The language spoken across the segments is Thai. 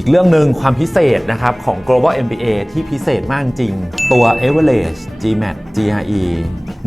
อีกเรื่องหนึ่งความพิเศษนะครับของ global MBA ที่พิเศษมากจริง ตัว average GMAT GRE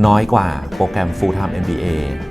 น้อยกว่าโปรแกรม full time MBA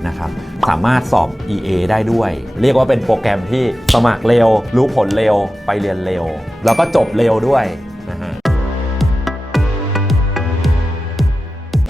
นะครับ สามารถสอบ EA ได้ด้วย เรียกว่าเป็นโปรแกรมที่สมัครเร็ว รู้ผลเร็ว ไปเรียนเร็ว แล้วก็จบเร็วด้วยนะฮะ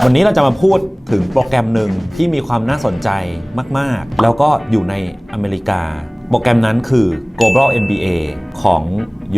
วันนี้เราจะมาพูดถึงโปรแกรมหนึ่งที่มีความน่าสนใจมาก ๆ แล้วก็อยู่ในอเมริกา โปรแกรมนั้นคือ Global MBA ของ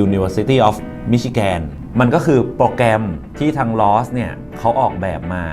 University of Michigan มันก็คือโปรแกรมที่ทาง LOS เนี่ยเขาออกแบบมา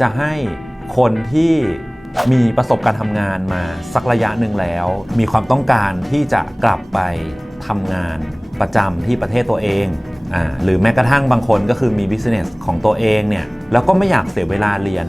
จะให้คนที่มีประสบการณ์ทำงานมาสักระยะหนึ่งแล้ว มีความต้องการที่จะกลับไปทำงานประจำที่ประเทศตัวเองอ่าหรือแม้กระทั่งบางคนก็คือมี business ของตัวเองเนี่ยแล้วก็ไม่อยากเสียเวลาเรียน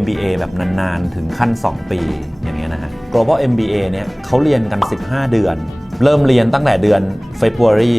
MBA แบบนานๆ ถึงขั้น 2 ปีอย่าง เงี้ยนะฮะ Global MBA เนี่ยเขาเรียนกัน 15 เดือน เริ่มเรียนตั้งแต่เดือน February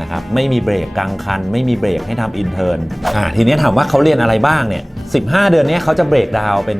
นะครับไม่มีเบรกกลางคัน ไม่มีเบรกให้ทำอินเทอร์นอ่าทีนี้ถามว่าเขาเรียนอะไรบ้างเนี่ย15 เดือนเนี้ยเขาจะเบรกดาวเป็น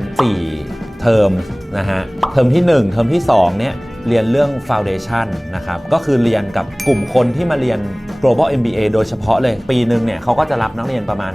4 เทอมนะฮะเทอมที่ 1 เทอมที่2เนี่ย เรียนเรื่อง Foundation นะครับ ก็คือเรียนกับกลุ่มคนที่มาเรียน Global MBA โดยเฉพาะเลย ปีหนึ่งเนี่ยเขาก็จะรับนักเรียนประมาณ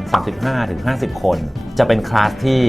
35-50 คน จะเป็นคลาสที่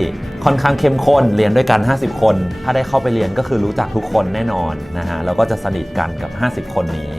ค่อนข้างเข้มข้น เรียนด้วยกัน 50 คน ถ้าได้เข้าไปเรียนก็คือรู้จักทุกคนแน่นอนนะฮะ แล้วก็จะสนิทกันกับ 50 คนนี้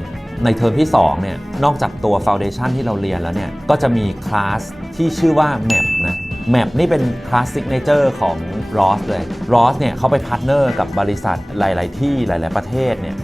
ในเทอมที่2เนี่ยนอกจากตัว Foundation ที่เราเรียนแล้วเนี่ยก็จะมีคลาสที่ชื่อว่า MAP นะ แมปนี่เป็นคลาสสิกเนเจอร์ของ Ross เลย Ross เนี่ยเขาไปพาร์ทเนอร์กับบริษัทหลาย ๆ ที่หลาย ๆ ประเทศเนี่ย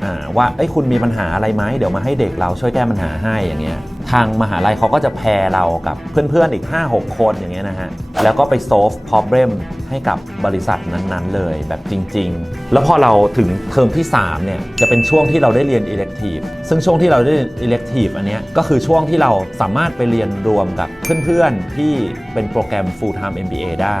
ว่าเอ้คุณมีปัญหาอะไรไหมเดี๋ยวมาให้เด็กเราช่วยแก้ปัญหาให้อย่างเงี้ยทางมหาลัยเขาก็จะแพรเรากับเพื่อนๆอีก 5-6 คนอย่างเงี้ยนะฮะ แล้วก็ไป solve problem ให้กับบริษัทนั้นๆเลยแบบจริง ๆ แล้วพอเราถึงเทอมที่ 3 เนี่ย จะเป็นช่วงที่เราได้เรียน elective ซึ่งช่วงที่เราได้ elective อันเนี้ยก็คือช่วงที่เราสามารถไปเรียนรวมกับเพื่อนๆที่เป็นโปรแกรม full time MBA ได้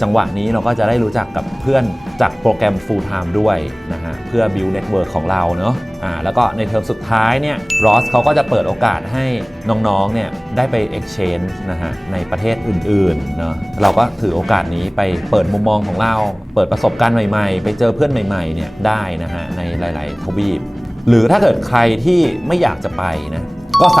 จังหวะนี้เราก็จะได้รู้จักกับเพื่อนจากโปรแกรม full time ด้วยนะฮะเพื่อ build network ของเราเนาะอ่าแล้วก็ในเทอมสุดท้ายเนี่ย Ross เขาก็จะเปิดโอกาสให้น้องๆเนี่ยได้ไป exchange นะฮะในประเทศอื่นๆเนาะเราก็ถือโอกาสนี้ไปเปิดมุมมองของเรา เปิดประสบการณ์ใหม่ๆ ไปเจอเพื่อนใหม่ๆเนี่ยได้นะฮะในหลาย ๆ ทวีป หรือถ้าเกิดใครที่ไม่อยากจะไปนะก็ส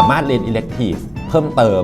ามารถเรียน elective เพิ่มเติม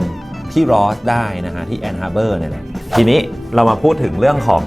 ที่ Ross ได้นะฮะที่ Ann Arbor เนี่ยแหละ ทีนี้เรามาพูดถึงเรื่องของ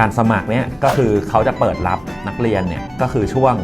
การสมัครเนี่ยก็คือเขาจะเปิดรับนักเรียนเนี่ยก็คือช่วง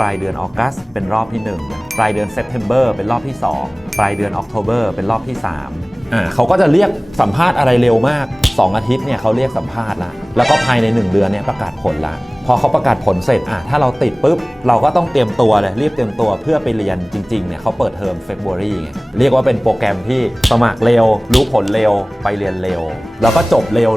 ปลายเดือนออกัสเป็นรอบที่ 1 ปลายเดือนเซปเทมเบอร์เป็นรอบที่ 2 ปลายเดือนออกโทเบอร์เป็นรอบที่ 3 อ่าเขาก็จะเรียกสัมภาษณ์อะไรเร็วมาก 2 อาทิตย์เนี่ยเขาเรียกสัมภาษณ์ละแล้วก็ภายใน 1 เดือนเนี่ยประกาศผลละพอเขาประกาศผลเสร็จอะถ้าเราติดปุ๊บ เราก็ต้องเตรียมตัวเลยรีบเตรียมตัวเพื่อไปเรียนจริงๆเนี่ยเขาเปิดเทอมเฟบรุรีไงเรียกว่าเป็นโปรแกรมที่สมัครเร็ว รู้ผลเร็วไปเรียนเร็ว แล้วก็จบเร็ว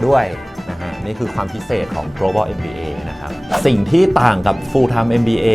ด้วยนะฮะนี่คือความพิเศษของ global MBA นะครับ สิ่งที่ต่างกับ full time MBA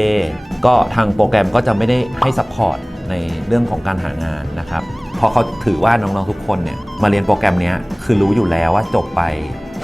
ก็ทางโปรแกรมก็จะไม่ได้ให้ support ในเรื่องของการหางานนะครับ ราะเขาถือว่าน้องๆทุกคนเนี่ยมาเรียนโปรแกรมนี้คือรู้อยู่แล้วว่าจบไป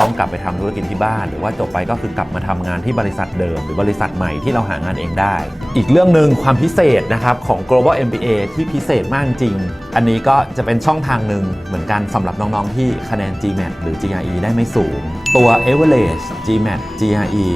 ต้องกลับไปทำธุรกิจที่บ้าน หรือว่าจบไปก็คือกลับมาทำงานที่บริษัทเดิม หรือบริษัทใหม่ที่เราหางานเองได้ อีกเรื่องหนึ่งความพิเศษนะครับของ global MBA ที่พิเศษมากจริง อันนี้ก็จะเป็นช่องทางหนึ่งเหมือนกันสำหรับน้องๆ ที่คะแนน GMAT หรือ GRE ได้ไม่สูง ตัว average GMAT GRE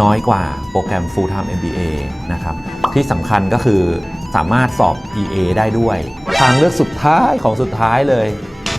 น้อยกว่าโปรแกรม full time MBA นะครับที่สำคัญก็คือ สามารถสอบ EA ได้ด้วย ทางเลือกสุดท้ายของสุดท้ายเลย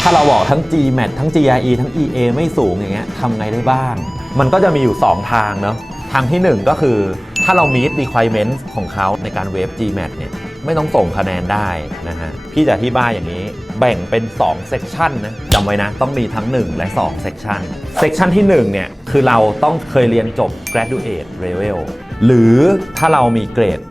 ถ้าเราบอกทั้ง GMAT ทั้ง GRE ทั้ง EA ไม่สูงอย่างเงี้ยทำไงได้บ้าง มันก็จะมีอยู่ 2 ทางเนาะทางทีหนึ่1 ก็คือถ้าเรา meet requirement ของเขาในการเวฟ GMAT เนี่ยไม่ต้องส่งคะแนนได้นะฮะ พี่จะอธิบายอย่างนี้แบ่งเป็น 2 section นะจำไว้นะ ต้องมีทั้ง 1 และ 2 section section ที่ 1 เนี่ย คือเราต้องเคยเรียนจบ graduate level หรือถ้าเรามีเกรด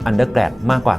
undergrad มากกว่า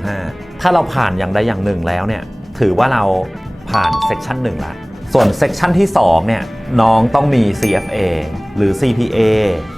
3.25 ถ้าเราผ่านอย่างใดอย่างหนึ่งแล้วเนี่ยถือว่าเราผ่านเซ c ชัน1ละส่วนเซ c ชันที่2เนี่ยน้องต้องมี CFA หรือ CPA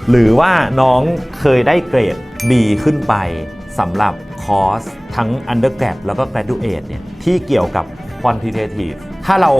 หรือว่าน้องเคยได้เกรด B ขึ้นไปสำหรับคอร์สทั้ง undergrad แล้วก็ graduate เนี่ยที่เกี่ยวกับ quantitative ถ้าเรา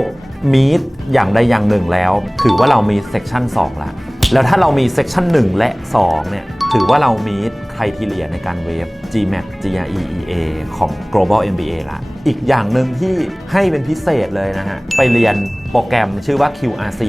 meet อย่างใดอย่างหนึ่งแล้ว ถือว่าเรามีเซ c ชัน2ละ แล้วถ้าเรามีเซกชัน1 และ 2 เนี่ย ถือว่าเรามีใครทีเรียในการเวฟ GMAT GRE EA ของ Global MBA ละ อีกอย่างหนึ่งที่ให้เป็นพิเศษเลยนะฮะ ไปเรียนโปรแกรมชื่อว่า QRC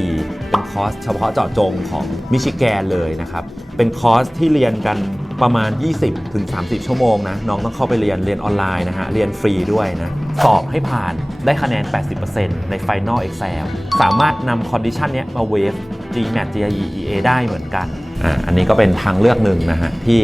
เป็นคอร์สเฉพาะเจาะจงของมิชิแกนเลยนะครับ เป็นคอร์สที่เรียนกัน ประมาณ 20ถึง30 ชั่วโมงนะน้องต้องเข้าไปเรียนเรียนออนไลน์นะฮะเรียนฟรีด้วยนะสอบให้ผ่านได้คะแนน 80%ใน Final Exam สามารถนำคอนดิชันเนี้ยมาเวฟ GMAT GRE EA ได้เหมือนกันอ่าอันนี้ก็เป็นทางเลือกหนึ่งนะฮะที่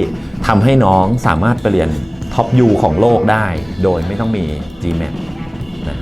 ทำให้น้องสามารถไปเรียนท็อปยูของโลกได้ โดยไม่ต้องมี GMAT นะ